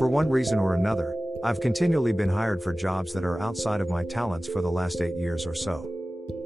For one reason or another, I've continually been hired for jobs that are outside of my talents for the last eight years or so.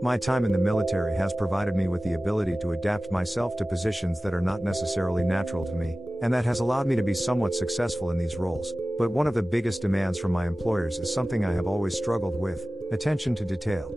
My time in the military has provided me with the ability to adapt myself to positions that are not necessarily natural to me, and that has allowed me to be somewhat successful in these roles. But one of the biggest demands from my employers is something I have always struggled with attention to detail.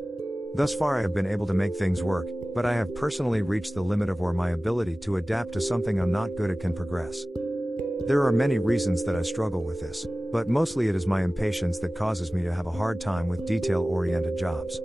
Thus far, I have been able to make things work, but I have personally reached the limit of where my ability to adapt to something I'm not good at can progress. There are many reasons that I struggle with this, but mostly it is my impatience that causes me to have a hard time with detail oriented jobs.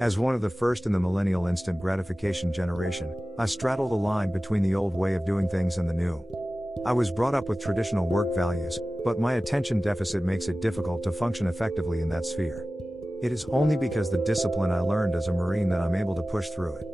As one of the first in the millennial instant gratification generation, I straddle the line between the old way of doing things and the new. I was brought up with traditional work values, but my attention deficit makes it difficult to function effectively in that sphere. It is only because the discipline I learned as a Marine that I'm able to push through it.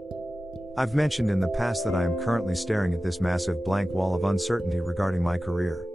I've mentioned in the past that I am currently staring at this massive blank wall of uncertainty regarding my career.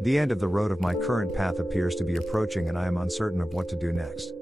The end of the road of my current path appears to be approaching, and I am uncertain of what to do next.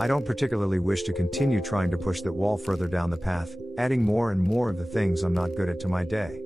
I don't particularly wish to continue trying to push that wall further down the path, adding more and more of the things I'm not good at to my day.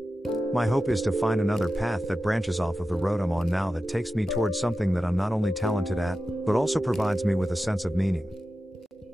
My hope is to find another path that branches off of the road I'm on now that takes me towards something that I'm not only talented at, but also provides me with a sense of meaning.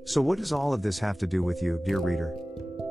So, what does all of this have to do with you, dear reader?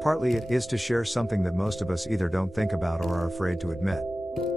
Partly it is to share something that most of us either don't think about or are afraid to admit.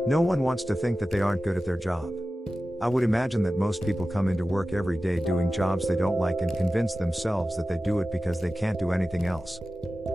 No one wants to think that they aren't good at their job. I would imagine that most people come into work every day doing jobs they don't like and convince themselves that they do it because they can't do anything else.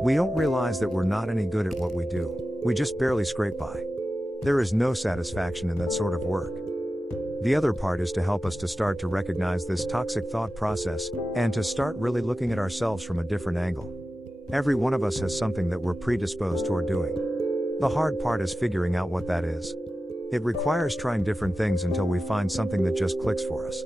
We don't realize that we're not any good at what we do, we just barely scrape by. There is no satisfaction in that sort of work. The other part is to help us to start to recognize this toxic thought process, and to start really looking at ourselves from a different angle. Every one of us has something that we're predisposed toward doing. The hard part is figuring out what that is. It requires trying different things until we find something that just clicks for us.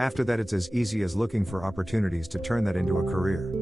After that, it's as easy as looking for opportunities to turn that into a career.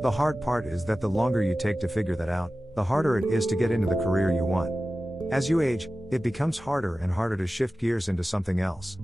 The hard part is that the longer you take to figure that out, the harder it is to get into the career you want. As you age, it becomes harder and harder to shift gears into something else.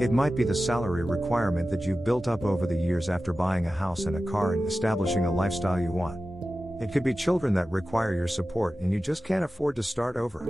It might be the salary requirement that you've built up over the years after buying a house and a car and establishing a lifestyle you want. It could be children that require your support and you just can't afford to start over.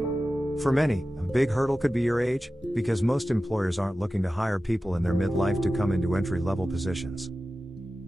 For many, a big hurdle could be your age, because most employers aren't looking to hire people in their midlife to come into entry level positions.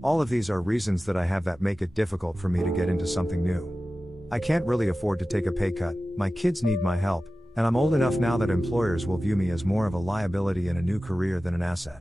All of these are reasons that I have that make it difficult for me to get into something new. I can't really afford to take a pay cut, my kids need my help, and I'm old enough now that employers will view me as more of a liability in a new career than an asset.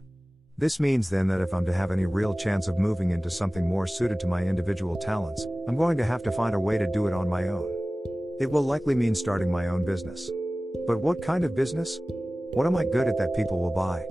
This means then that if I'm to have any real chance of moving into something more suited to my individual talents, I'm going to have to find a way to do it on my own. It will likely mean starting my own business. But what kind of business? What am I good at that people will buy?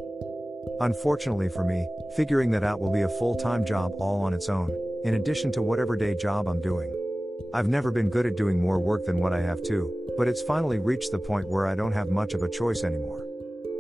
Unfortunately for me, figuring that out will be a full time job all on its own, in addition to whatever day job I'm doing. I've never been good at doing more work than what I have to, but it's finally reached the point where I don't have much of a choice anymore.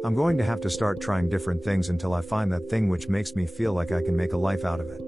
I'm going to have to start trying different things until I find that thing which makes me feel like I can make a life out of it.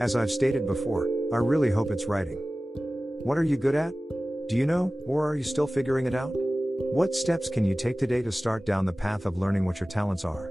As I've stated before, I really hope it's writing. What are you good at? Do you know, or are you still figuring it out? What steps can you take today to start down the path of learning what your talents are?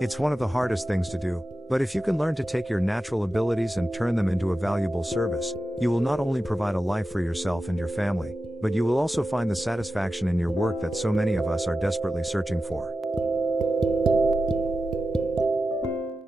It's one of the hardest things to do, but if you can learn to take your natural abilities and turn them into a valuable service, you will not only provide a life for yourself and your family, but you will also find the satisfaction in your work that so many of us are desperately searching for.